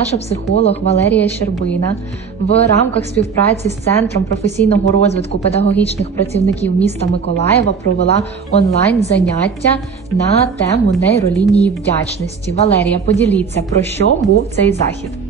Наша психолог Валерія Щербина в рамках співпраці з Центром професійного розвитку педагогічних працівників міста Миколаєва провела онлайн заняття на тему нейролінії вдячності. Валерія, поділіться про що був цей захід.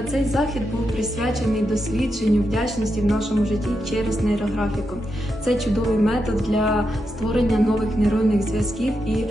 А цей захід був присвячений дослідженню вдячності в нашому житті через нейрографіку. Це чудовий метод для створення нових нейронних зв'язків, і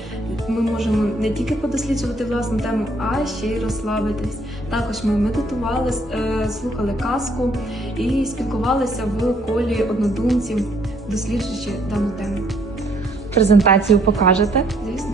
ми можемо не тільки подосліджувати власну тему, а ще й розслабитись. Також ми медитували, е, слухали казку і спілкувалися в колі однодумців, досліджуючи дану тему. Презентацію покажете? Звісно.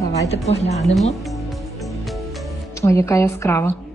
Давайте поглянемо. Ой, яка яскрава.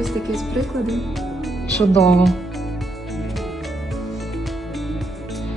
Ось такі з приклади. Чудово.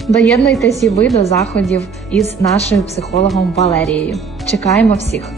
Доєднуйтесь і ви до заходів із нашою психологом Валерією. Чекаємо всіх.